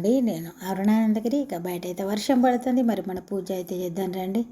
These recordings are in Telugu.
అండి నేను. అరుణానందగిరి ఇక బయట అయితే వర్షం పడుతుంది మరి మన పూజ అయితే చేద్దాం రండి.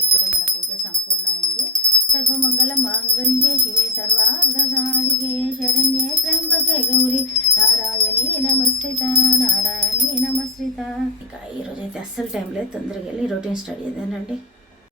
ఇప్పుడే మన పూజ సంపూర్ణమైంది. సర్వమంగళ మాంగళ్యే శివే సర్వార్ధసాధికే శరణ్యే త్రంబకే గౌరి. నారాయణి నమస్కృత నారాయణి నమస్కృత. ఇక ఈరోజు అయితే అస్సలు టైం లేదు తొందరగా వెళ్ళి రొటీన్ స్టార్ట్ చేద్దానండి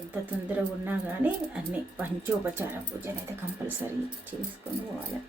ఎంత తొందరగా ఉన్నా కానీ అన్ని పంచోపచార పూజనైతే అయితే కంపల్సరీ చేసుకొని పోవాలి.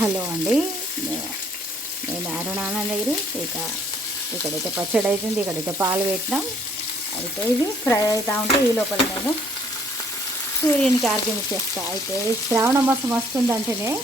హలో అండి నే- నేను అరుణానందగిరి ఇక ఇక్కడైతే పచ్చడి అవుతుంది ఇక్కడైతే పాలు పెట్టినాం. అయితే ఇది ఫ్రై అవుతూ ఉంటే ఈ లోపల నేను సూర్యునికి ఆర్గ్యం ఇచ్చేస్తా అయితే శ్రావణ మాసం వస్తుందంటేనే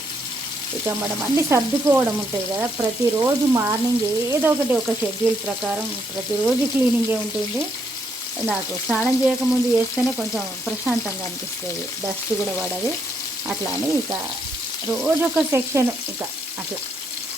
ఇక మనం అన్ని సర్దుకోవడం ఉంటుంది కదా. ప్రతిరోజు మార్నింగ్ ఏదో ఒకటి ఒక షెడ్యూల్ ప్రకారం ప్రతిరోజు క్లీనింగే ఉంటుంది. నాకు స్నానం చేయకముందు చేస్తేనే కొంచెం ప్రశాంతంగా అనిపిస్తుంది. డస్ట్ కూడా పడదు. అట్లా అని ఇక రోజు ఒక సెక్షన్ ఇక అట్లా.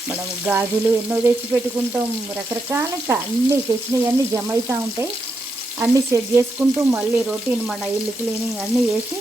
మనం గాజులు ఎన్నో తెచ్చి పెట్టుకుంటాం. రకరకాల అన్నీ తెచ్చినవి అన్నీ జమ అవుతూ ఉంటాయి. అన్నీ సెట్ చేసుకుంటూ మళ్ళీ రొటీన్ మన ఇల్లు క్లీనింగ్ అన్నీ చేసి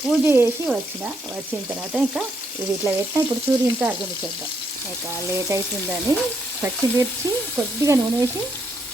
పూజ చేసి వచ్చిన వచ్చిన తర్వాత ఇంకా ఇది ఇట్లా పెట్టినా ఇప్పుడు సూర్యునితో చేద్దాం. ఇక లేట్ అవుతుందని పచ్చిమిర్చి కొద్దిగా నూనె వేసి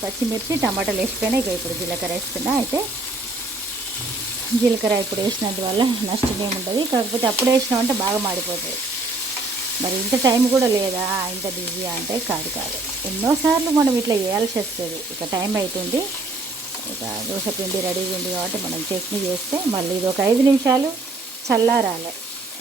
పచ్చిమిర్చి టమాటాలు వేసిపోయినా ఇక ఇప్పుడు జీలకర్ర వేస్తున్నా. అయితే జీలకర్ర ఇప్పుడు వేసినందువల్ల నష్టం ఏముండదు. కాకపోతే అప్పుడు వేసినామంటే బాగా మాడిపోతుంది మరి ఇంత టైం కూడా లేదా? ఇంత బిజీ అంటే కాదు కాదు. ఎన్నోసార్లు మనం ఇట్లా చేయాల్సి వస్తుంది. ఇక టైం అవుతుంది ఇక దోశ పిండి రెడీగా ఉంది కాబట్టి మనం చట్నీ చేస్తే మళ్ళీ ఇది ఒక ఐదు నిమిషాలు చల్లారాలి.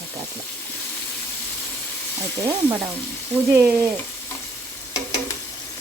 ఇక అట్లా. అయితే మనం పూజ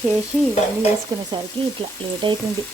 చేసి ఇవన్నీ చేసుకునేసరికి ఇట్లా లేట్ అవుతుంది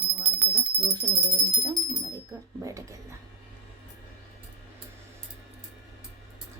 అమ్మవారికి కూడా దోశ నివేదించడం మరి ఇక బయటకు వెళ్దాం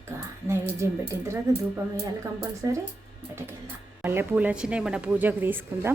ఇంకా నైవేద్యం పెట్టిన తర్వాత ధూపం వేయాలి కంపల్సరీ. బయటకు వెళ్దాం మల్లెపూలు వచ్చినాయి మన పూజకు తీసుకుందాం.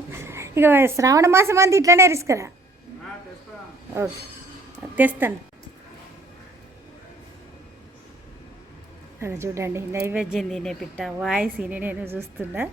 ఇక శ్రావణ మాసం అంతా ఇట్లనే రిస్కరా ఓకే. తెస్తాను. అలా చూడండి నైవేద్యం తినే పిట్ట వాయిస్ నేను చూస్తున్నా.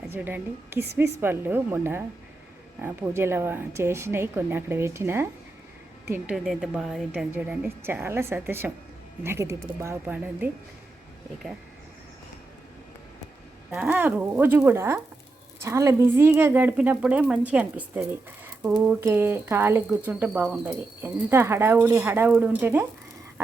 అది చూడండి కిస్మిస్ పళ్ళు మొన్న పూజలు చేసినవి చేసినాయి కొన్ని అక్కడ పెట్టిన. తింటుంది ఎంత బాగా తింటాను చూడండి. చాలా సంతోషం. నాకు ఇప్పుడు బాగా పండుంది ఇక రోజు కూడా చాలా బిజీగా గడిపినప్పుడే మంచిగా అనిపిస్తుంది. ఊకే ఖాళీకి కూర్చుంటే బాగుండదు. ఎంత హడావుడి హడావుడి ఉంటేనే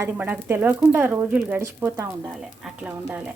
అది మనకు తెలియకుండా రోజులు గడిచిపోతూ ఉండాలి. అట్లా ఉండాలి.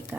ఇక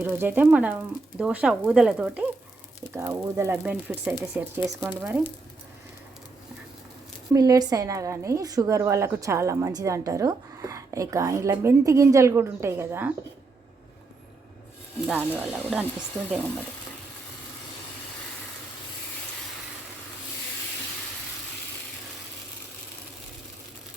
ఈరోజైతే మనం దోశ ఊదలతోటి ఇక ఊదల బెనిఫిట్స్ అయితే షేర్ చేసుకోండి మరి. మిల్లెట్స్ అయినా కానీ షుగర్ వాళ్ళకు చాలా మంచిది అంటారు ఇక ఇలా మెంతి గింజలు కూడా ఉంటాయి కదా దానివల్ల కూడా అనిపిస్తుందేమో మరి.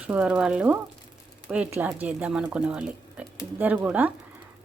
షుగర్ వాళ్ళు వెయిట్ లాస్ చేద్దాం అనుకునే వాళ్ళు ఇద్దరు కూడా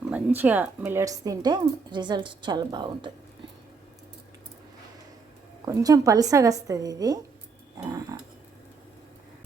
మంచిగా మిల్లెట్స్ తింటే రిజల్ట్స్ చాలా బాగుంటుంది కొంచెం పల్సగా వస్తుంది ఇది.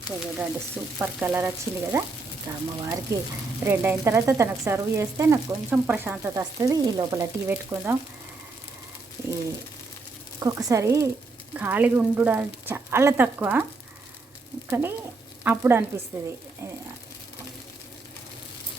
చూడండి సూపర్ కలర్ వచ్చింది కదా. ఇంకా అమ్మవారికి రెండు అయిన తర్వాత తనకు సర్వ్ చేస్తే నాకు కొంచెం ప్రశాంతత వస్తుంది. ఈ లోపల టీ పెట్టుకుందాం. ఈ ఒక్కొక్కసారి ఖాళీగా ఉండడం చాలా తక్కువ. కానీ అప్పుడు అనిపిస్తుంది.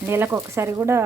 నెలకు ఒకసారి కూడా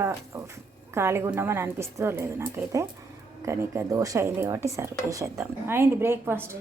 ఖాళీగా ఉన్నామని అనిపిస్తుందో లేదు నాకైతే. కానీ ఇక దోశ అయింది కాబట్టి సర్వ్ చేసేద్దాం. అయింది బ్రేక్ఫాస్ట్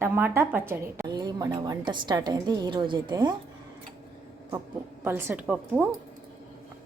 టమాటా పచ్చడి. మళ్ళీ మన వంట స్టార్ట్ అయింది. ఈరోజైతే పప్పు పలసటి పప్పు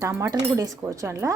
టమాటాలు కూడా వేసుకోవచ్చు. అందులో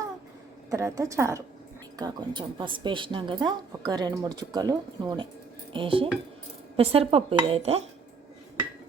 తర్వాత చారు. ఇంకా కొంచెం పసుపు వేసినాం కదా ఒక రెండు మూడు చుక్కలు నూనె వేసి పెసరపప్పు ఇదైతే.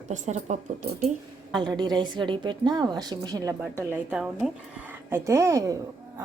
పెసరపప్పుతోటి ఆల్రెడీ రైస్ కడిగి పెట్టిన వాషింగ్ మిషన్లో బట్టలు అవుతూ ఉన్నాయి. అయితే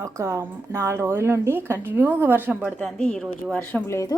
ఒక నాలుగు రోజుల నుండి కంటిన్యూగా వర్షం పడుతుంది. ఈరోజు వర్షం లేదు.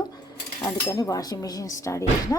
అందుకని వాషింగ్ మిషన్ స్టార్ట్ చేసిన.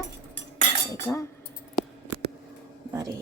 ఇక మరి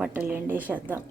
బట్టలు ఎండేసేద్దాం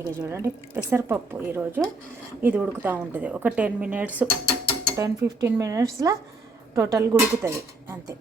ఇక చూడండి పెసరపప్పు ఈరోజు ఇది ఉడుకుతూ ఉంటుంది. ఒక టెన్ మినిట్స్ టెన్ ఫిఫ్టీన్ మినిట్స్లో టోటల్ ఉడుకుతుంది అంతే.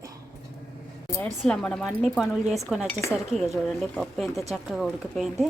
మినిట్స్లో మనం అన్ని పనులు చేసుకొని వచ్చేసరికి ఇక చూడండి పప్పు ఎంత చక్కగా ఉడికిపోయింది.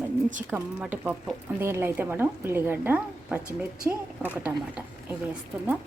మంచి కమ్మటి పప్పు. దీనిలో అయితే మనం ఉల్లిగడ్డ పచ్చిమిర్చి ఒక టమాటా. ఇవి వేస్తున్నాం.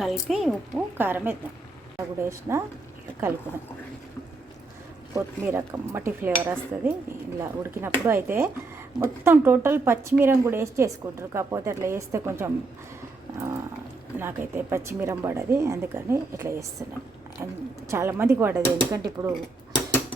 కలిపి ఉప్పు కారం వేద్దాం. కూడా వేసిన కలుపుదాం. కొత్తిమీర కమ్మటి ఫ్లేవర్ వస్తుంది. ఇలా ఉడికినప్పుడు అయితే మొత్తం టోటల్ పచ్చిమీరం కూడా వేసి చేసుకుంటారు. కాకపోతే అట్లా వేస్తే కొంచెం నాకైతే పచ్చిమిరం పడది అందుకని ఇట్లా చేస్తున్నాం. అండ్ చాలామందికి పడదు ఎందుకంటే ఇప్పుడు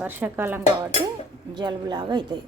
వర్షాకాలం కాబట్టి జలుబులాగా అవుతాయి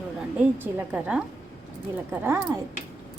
చూడండి జీలకర్ర జీలకర్ర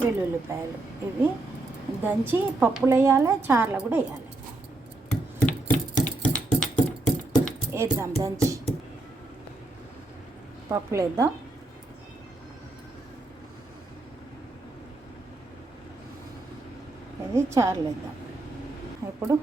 వెల్లుల్లిపాయలు. ఇవి దంచి పప్పులు వేయాలి చార్లు కూడా వేయాలి. వేద్దాం దంచి. పప్పులు వేద్దాం. ఇది చారులేద్దాం ఇప్పుడు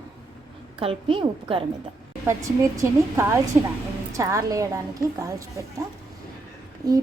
కలిపి ఉప్పు కారం వేద్దాం. పచ్చిమిర్చిని కాల్చిన చారులు వేయడానికి కాల్చి పెట్టా ఈ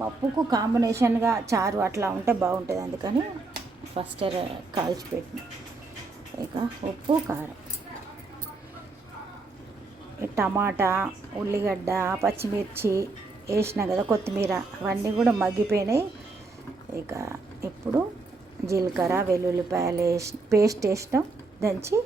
పప్పుకు కాంబినేషన్గా చారు అట్లా ఉంటే బాగుంటుంది అందుకని ఫస్ట్ కాల్చి పెట్టిన. ఇక ఉప్పు కారం. టమాటా ఉల్లిగడ్డ పచ్చిమిర్చి వేసినా కదా కొత్తిమీర అవన్నీ కూడా మగ్గిపోయినాయి. ఇక ఇప్పుడు జీలకర్ర వెల్లుల్లిపాయలు వేసి పేస్ట్ వేసినాం. దంచి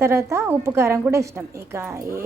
తర్వాత ఉప్పు కారం కూడా వేసినాం. ఇక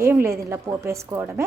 ఏం లేదు ఇలా పోపు వేసుకోవడమే.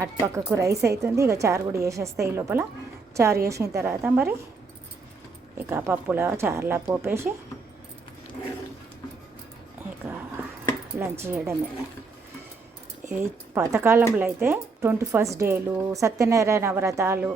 అటు పక్కకు రైస్ అవుతుంది ఇక చారు కూడా వేసేస్తాయి ఈ లోపల. చారు వేసిన తర్వాత మరి ఇక పప్పులో చారులా పోపేసి ఇక లంచ్ చేయడమే. ఇది పాతకాలంలో అయితే ట్వంటీ ఫస్ట్ డేలు సత్యనారాయణ వ్రతాలు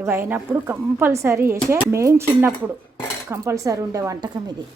ఇవి అయినప్పుడు కంపల్సరీ చేసే మెయిన్ చిన్నప్పుడు కంపల్సరీ ఉండే వంటకం ఇది.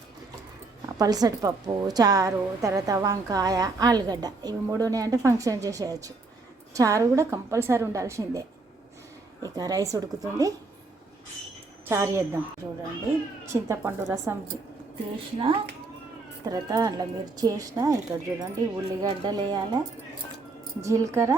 పలసటి పప్పు చారు తర్వాత వంకాయ ఆలుగడ్డ ఇవి మూడు అంటే ఫంక్షన్ చేసేయచ్చు. చారు కూడా కంపల్సరీ ఉండాల్సిందే. ఇక రైస్ ఉడుకుతుంది. చారు చేద్దాం. చూడండి. చింతపండు రసం తీసిన తర్వాత అందులో మిర్చి చేసిన ఇక్కడ చూడండి. ఉల్లిగడ్డలు వేయాలి. జీలకర్ర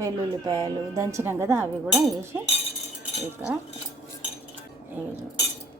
వెల్లుల్లిపాయలు దంచినాం కదా అవి కూడా వేసి ఇక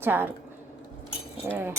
చారు ఏ-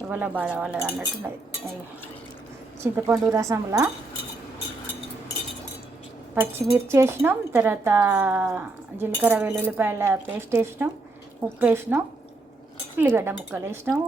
ఇవాళ బాధ వాళ్ళది అన్నట్టున్నది చింతపండు రసంలో? పచ్చిమిర్చి వేసినాం తర్వాత జీలకర్ర వెల్లుల్లిపాయల పేస్ట్ వేసినాం ఉప్పు వేసినాం ఉల్లిగడ్డ ముక్కలు వేసినాం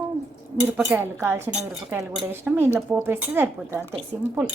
మిరపకాయలు కాల్చిన మిరపకాయలు కూడా వేసినాం. ఇంట్లో పోపు వేస్తే సరిపోతుంది అంతే సింపుల్.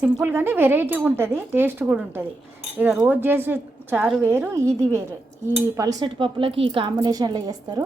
సింపుల్ కానీ వెరైటీ ఉంటుంది టేస్ట్ కూడా ఉంటుంది. ఇక రోజు చేసే చారు వేరు ఇది వేరు. ఈ పలసటి పప్పులకి ఈ కాంబినేషన్లో చేస్తారు.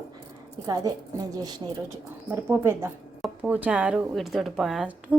ఇక అదే నేను చేసిన ఈరోజు. మరి పోపేద్దాం. పప్పు చారు వీటితోటి పాటు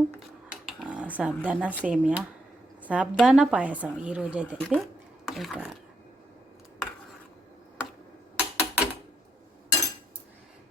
ఆ, సాబ్దానా సేమియా. సాబ్దానా పాయసం ఈరోజు అయితే ఇది ఇక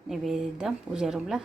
నివేదిద్దాం పూజ రూమ్లో.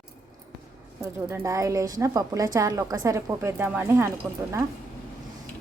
చూడండి ఆయిల్ వేసిన పప్పుల చారులు ఒక్కసారి పోపేద్దామని అనుకుంటున్నా.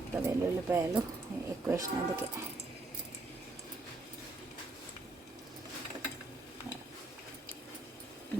ఇంకా వెల్లుల్లిపాయలు ఎక్కువ వేసినందుకే.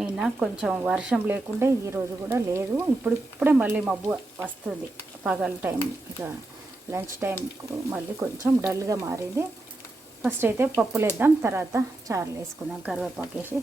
నిన్న కొంచెం వర్షం లేకుండా ఈరోజు కూడా లేదు. ఇప్పుడు ఇప్పుడే మళ్ళీ మబ్బు వస్తుంది. పగల టైం ఇక లంచ్ టైంకు మళ్ళీ కొంచెం డల్గా మారింది. ఫస్ట్ అయితే పప్పులు వేద్దాం తర్వాత చారులు వేసుకుందాం. కరివేపాకు వేసి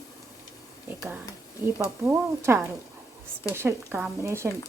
ఇక ఈ పప్పు చారు స్పెషల్ కాంబినేషన్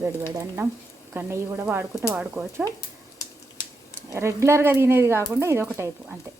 వేడివేడి అన్నం. కానీ నెయ్యి కూడా వాడుకుంటే వాడుకోవచ్చు. రెగ్యులర్గా తినేది కాకుండా ఇది ఒక టైపు అంతే.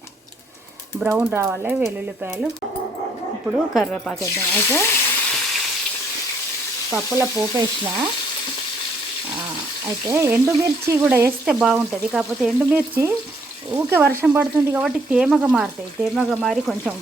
బ్రౌన్ రావాలి వెల్లుల్లిపాయలు ఇప్పుడు కరివేపాకు వేద్దాం అయితే పప్పుల పోపు వేసిన. అయితే ఎండుమిర్చి కూడా వేస్తే బాగుంటుంది. కాకపోతే ఎండుమిర్చి ఊకే వర్షం పడుతుంది కాబట్టి తేమగా మారుతాయి. తేమగా మారి కొంచెం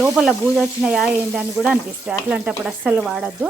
లోపల బూజు వచ్చినాయా ఏందని కూడా అనిపిస్తుంది. అట్లాంటప్పుడు అస్సలు వాడద్దు.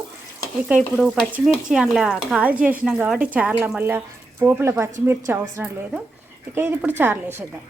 ఇక ఇప్పుడు పచ్చిమిర్చి అందులో కాల్ చేసినాం కాబట్టి చార్ల మళ్ళీ పోపుల పచ్చిమిర్చి అవసరం లేదు. ఇక ఇది ఇప్పుడు చార్లు వేసేద్దాం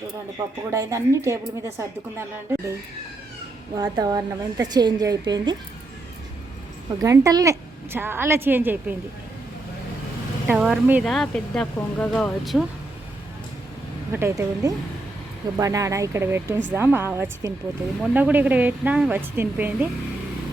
చూడండి పప్పు కూడా అయింది. అన్ని టేబుల్ మీద సర్దుకుందానండి వాతావరణం ఎంత చేంజ్ అయిపోయింది? ఒక గంటలనే చాలా చేంజ్ అయిపోయింది. టవర్ మీద పెద్ద కొంగ కావచ్చు. ఒకటైతే ఉంది. బనానా ఇక్కడ పెట్టి ఉంచుదాం. ఆ వచ్చి తినిపోతుంది. మొన్న కూడా ఇక్కడ పెట్టినా వచ్చి తినిపోయింది.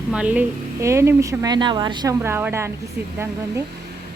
మళ్ళీ ఏ నిమిషమైనా వర్షం రావడానికి సిద్ధంగా ఉంది.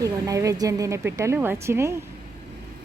ఇక నైవేద్యం తినే పిట్టలు వచ్చినాయి.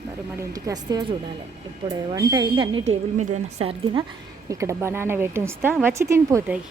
మరి మన ఇంటికి వస్తాయో చూడాలి. ఇప్పుడు వంట అయింది. అన్ని టేబుల్ మీద సర్దిన. ఇక్కడ బనానా పెట్టి ఉంచుతా వచ్చి తినిపోతాయి.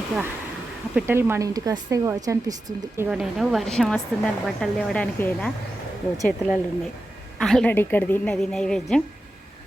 ఇక ఆ పిట్టలు మన ఇంటికి వస్తే వచ్చి అనిపిస్తుంది. ఇగో నేను వర్షం వస్తుందని బట్టలు తేవడానికి అయినా చేతులలో ఉన్నాయి. ఆల్రెడీ ఇక్కడ తిన్నది నైవేద్యం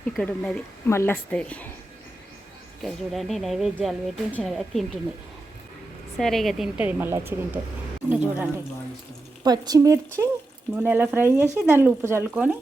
ఇక్కడ ఉన్నది మళ్ళీ వస్తుంది ఇక్కడ చూడండి నైవేద్యాలు పెట్టి ఉంచిన తింటున్నాయి. సరే ఇక తింటుంది మళ్ళీ వచ్చి తింటుంది. ఇంకా చూడండి పచ్చిమిర్చి నూనెలో ఫ్రై చేసి దానిలో ఉప్పు చల్లుకొని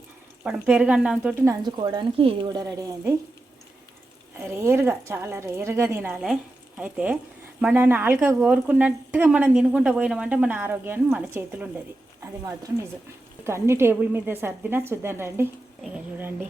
మనం పెరుగన్నంతో నంచుకోవడానికి ఇది కూడా రెడీ అయింది. రేర్గా చాలా రేరుగా తినాలి. అయితే మన నాలుక కోరుకున్నట్టుగా మనం తినుకుంటూ పోయినామంటే మన ఆరోగ్యాన్ని మన చేతులు ఉండేది. అది మాత్రం నిజం. ఇక అన్ని టేబుల్ మీద సర్దినా చూద్దాం రండి. ఇక చూడండి.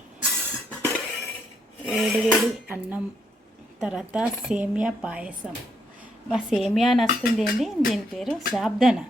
వేడి వేడి అన్నం తర్వాత సేమియా పాయసం. మా సేమియా అని వస్తుంది ఏంటి దీని పేరు సాబ్దానా.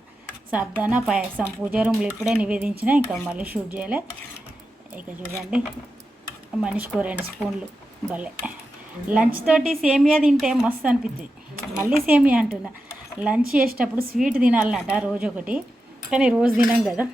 సాబ్దానా పాయసం. పూజ రూమ్లో ఇప్పుడే నివేదించిన ఇంకా మళ్ళీ షూట్ చేయలే. ఇక చూడండి. మనిషికి రెండు స్పూన్లు. భలే. లంచ్ తోటి సేమియా తింటే మస్తు అనిపిస్తుంది మళ్ళీ సేమియా అంటున్నా. లంచ్ చేసేటప్పుడు స్వీట్ తినాలన్నట రోజు ఒకటి కానీ రోజు తినాం కదా.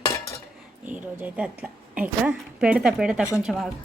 ఈరోజు అయితే అట్లా. ఇక పెడతా పెడతా కొంచెం ఆగు.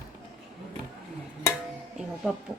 ఇక పప్పు.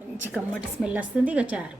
మంచి కమ్మటి స్మెల్ వస్తుంది. ఇక చారు.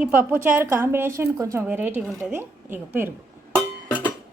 ఈ పప్పు చారు కాంబినేషన్ కొంచెం వెరైటీగా ఉంటుంది. ఇక పెరుగు.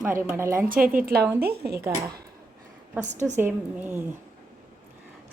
మరి మన లంచ్ అయితే ఇట్లా ఉంది. ఇక ఫస్ట్ సేమ్ మీ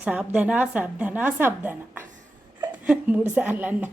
సాబ్దనా సాబ్దనా సాబ్దన మూడు సార్లు అన్న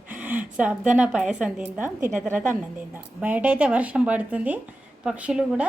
సాబ్దన పాయసం తిందాం తిన్న తర్వాత అన్నం తిందాం. బయట అయితే వర్షం పడుతుంది. పక్షులు కూడా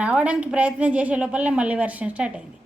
రావడానికి ప్రయత్నం చేసే లోపలనే మళ్ళీ వర్షం స్టార్ట్ అయింది.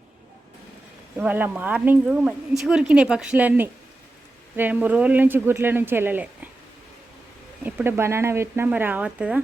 ఇవాళ మార్నింగ్ మంచి ఉరికినాయి పక్షులన్నీ. రెండు మూడు రోజుల నుంచి గుట్ల నుంచి వెళ్ళలే. ఇప్పుడు బనానా పెట్టినా మరి రావస్తుందా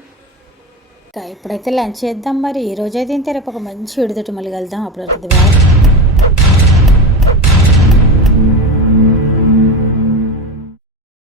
ఇప్పుడైతే లంచ్ చేద్దాం మరి. ఈ రోజైతే రేపు ఒక మంచి విడుదట మళ్ళీ కలుద్దాం. అప్పుడు